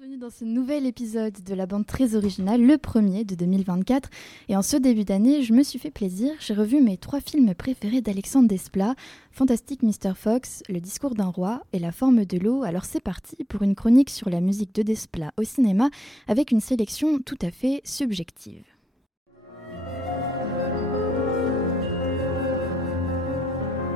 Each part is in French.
Bienvenue dans ce nouvel épisode de la bande très originale, le premier de 2024. Et en ce début d'année, je me suis fait plaisir. J'ai revu mes trois films préférés d'Alexandre Desplat Fantastique Mr. Fox, Le discours d'un roi et La forme de l'eau. Alors c'est parti pour une chronique sur la musique de Desplat au cinéma avec une sélection tout à fait subjective.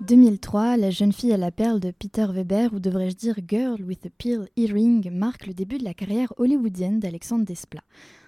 2003, La jeune fille à la perle de Peter Weber, ou devrais-je dire Girl with a Pearl Earring, marque le début de la carrière hollywoodienne d'Alexandre Desplat.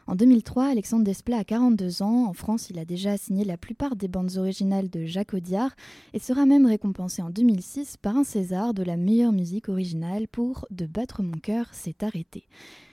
En 2003, Alexandre Desplat a 42 ans. En France, il a déjà signé la plupart des bandes originales de Jacques Audiard et sera même récompensé en 2006 par un César de la meilleure musique originale pour De battre mon cœur s'est arrêté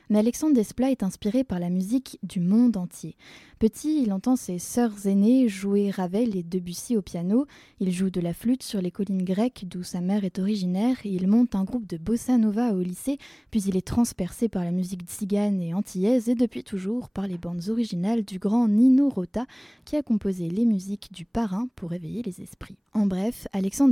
mais Alexandre Desplat est inspiré par la musique du monde entier. Petit, il entend ses sœurs aînées jouer Ravel et Debussy au piano, il joue de la flûte sur les collines grecques d'où sa mère est originaire, il monte un groupe de bossa nova au lycée, puis il est transpercé par la musique tzigane et antillaise, et depuis toujours par les bandes originales du grand Nino Rota, qui a composé les musiques du parrain pour éveiller les esprits. En bref, Alexandre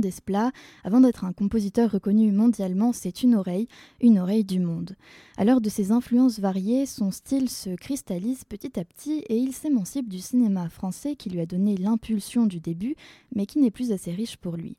Desplat, avant d'être un compositeur reconnu mondialement, c'est une oreille, une oreille du monde. À l'heure de ses influences variées, son style se cristallise petit à petit et il s'émancipe du cinéma français qui lui a donné l'impulsion du début, mais qui n'est plus assez riche pour lui.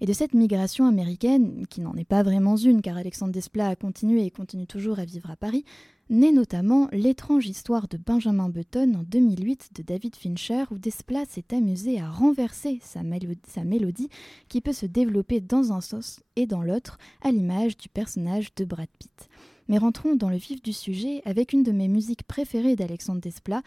Et de cette migration américaine, qui n'en est pas vraiment une car Alexandre Desplat a continué et continue toujours à vivre à Paris, naît notamment L'étrange histoire de Benjamin Button en 2008 de David Fincher, où Desplat s'est amusé à renverser sa, sa, mélodie qui peut se développer dans un sens et dans l'autre, à l'image du personnage de Brad Pitt. Mais rentrons dans le vif du sujet avec une de mes musiques préférées d'Alexandre Desplat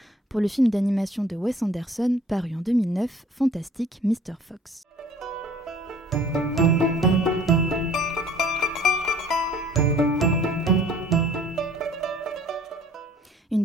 pour le film d'animation de Wes Anderson paru en 2009, Fantastique Mr. Fox.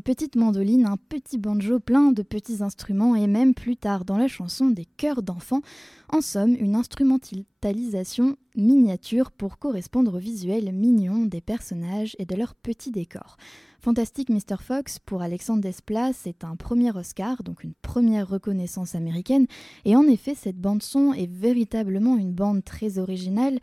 Une petite mandoline, un petit banjo, plein de petits instruments et même plus tard dans la chanson des chœurs d'enfants. En somme, une instrumentalisation miniature pour correspondre au visuel mignon des personnages et de leurs petits décors. Fantastic Mr. Fox pour Alexandre Desplat, c'est un premier Oscar, donc une première reconnaissance américaine. Et en effet, cette bande-son est véritablement une bande très originale,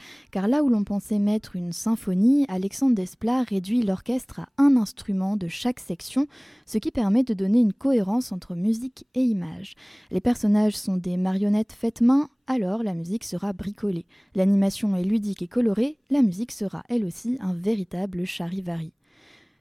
car là où l'on pensait mettre une symphonie, Alexandre Desplat réduit l'orchestre à un instrument de chaque section, ce qui permet de donner une cohérence entre musique et image. Les personnages sont des marionnettes faites main, alors la musique sera bricolée. L'animation est ludique et colorée, la musique sera elle aussi un véritable charivari.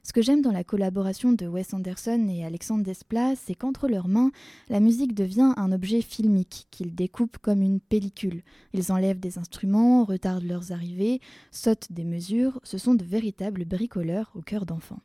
Ce que j'aime dans la collaboration de Wes Anderson et Alexandre Desplat, c'est qu'entre leurs mains, la musique devient un objet filmique qu'ils découpent comme une pellicule. Ils enlèvent des instruments, retardent leurs arrivées, sautent des mesures, ce sont de véritables bricoleurs au cœur d'enfants.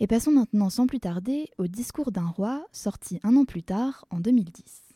Et passons maintenant sans plus tarder au Discours d'un roi, sorti un an plus tard, en 2010.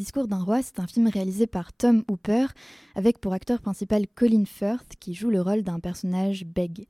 Discours d'un roi, c'est un film réalisé par Tom Hooper, avec pour acteur principal Colin Firth, qui joue le rôle d'un personnage bègue.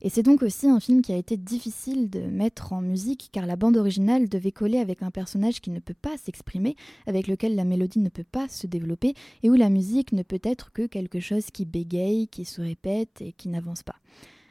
Et c'est donc aussi un film qui a été difficile de mettre en musique, car la bande originale devait coller avec un personnage qui ne peut pas s'exprimer, avec lequel la mélodie ne peut pas se développer, et où la musique ne peut être que quelque chose qui bégaye, qui se répète et qui n'avance pas.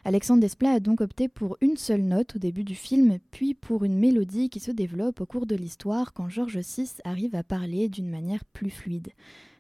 Alexandre Desplat a donc opté pour une seule note au début du film, puis pour une mélodie qui se développe au cours de l'histoire quand Georges VI arrive à parler d'une manière plus fluide.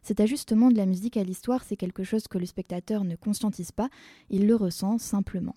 Cet ajustement de la musique à l'histoire, c'est quelque chose que le spectateur ne conscientise pas, il le ressent simplement.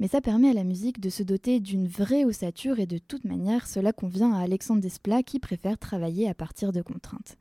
Mais ça permet à la musique de se doter d'une vraie ossature et de toute manière, cela convient à Alexandre Desplat qui préfère travailler à partir de contraintes.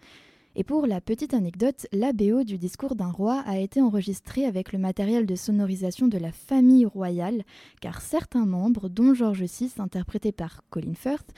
Et pour la petite anecdote, la BO du discours d'un roi a été enregistrée avec le matériel de sonorisation de la famille royale, car certains membres, dont George VI, interprété par Colin Firth,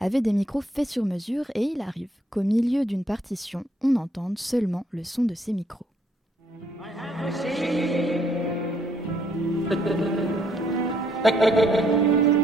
avaient des micros faits sur mesure et il arrive qu'au milieu d'une partition, on entende seulement le son de ces micros.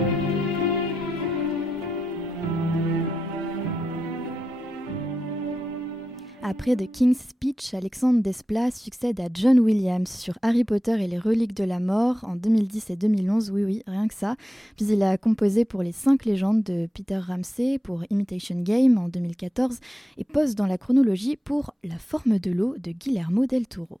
Après The King's Speech, Alexandre Desplat succède à John Williams sur Harry Potter et les reliques de la mort en 2010 et 2011, oui oui, rien que ça. Puis il a composé pour les cinq légendes de Peter Ramsey, pour Imitation Game en 2014 et pose dans la chronologie pour La forme de l'eau de Guillermo del Toro.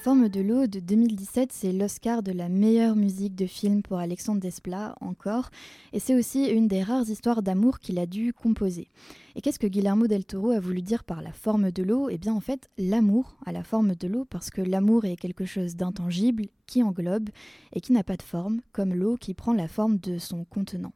Forme de l'eau de 2017, c'est l'Oscar de la meilleure musique de film pour Alexandre Desplat, encore, et c'est aussi une des rares histoires d'amour qu'il a dû composer. Et qu'est-ce que Guillermo del Toro a voulu dire par la forme de l'eau? Eh bien en fait, l'amour à la forme de l'eau, parce que l'amour est quelque chose d'intangible, qui englobe, et qui n'a pas de forme, comme l'eau qui prend la forme de son contenant.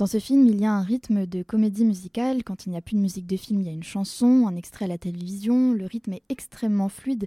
Dans ce film, il y a un rythme de comédie musicale. Quand il n'y a plus de musique de film, il y a une chanson, un extrait à la télévision. Le rythme est extrêmement fluide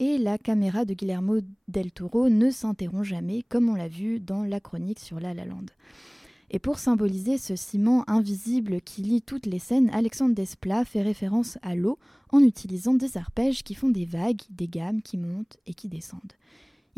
et la caméra de Guillermo del Toro ne s'interrompt jamais, comme on l'a vu dans la chronique sur La La Land. Et pour symboliser ce ciment invisible qui lie toutes les scènes, Alexandre Desplat fait référence à l'eau en utilisant des arpèges qui font des vagues, des gammes qui montent et qui descendent.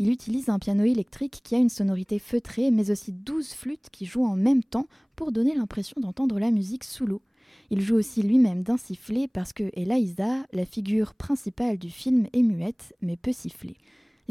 Il utilise un piano électrique qui a une sonorité feutrée, mais aussi douze flûtes qui jouent en même temps pour donner l'impression d'entendre la musique sous l'eau. Il joue aussi lui-même d'un sifflet parce que Eliza, la figure principale du film, est muette mais peut siffler.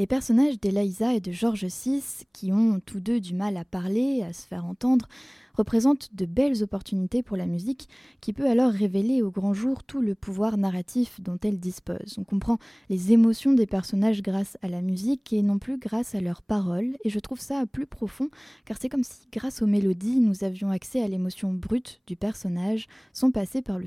Les personnages d'Eliza et de George VI, qui ont tous deux du mal à parler, à se faire entendre, représentent de belles opportunités pour la musique qui peut alors révéler au grand jour tout le pouvoir narratif dont elle dispose. On comprend les émotions des personnages grâce à la musique et non plus grâce à leurs paroles et je trouve ça plus profond car c'est comme si grâce aux mélodies nous avions accès à l'émotion brute du personnage sans passer par le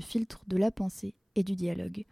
filtre de la pensée et du dialogue.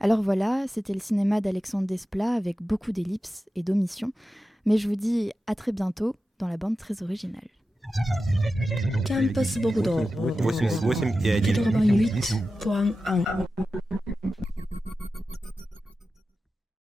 Alors voilà, c'était le cinéma d'Alexandre Desplat avec beaucoup d'ellipses et d'omissions. Mais je vous dis à très bientôt dans la bande très originale. Campus Bordeaux 88.1